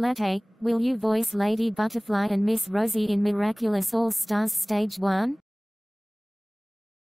Latte, will you voice Lady Butterfly and Miss Rosie in Miraculous All Stars Stage 1?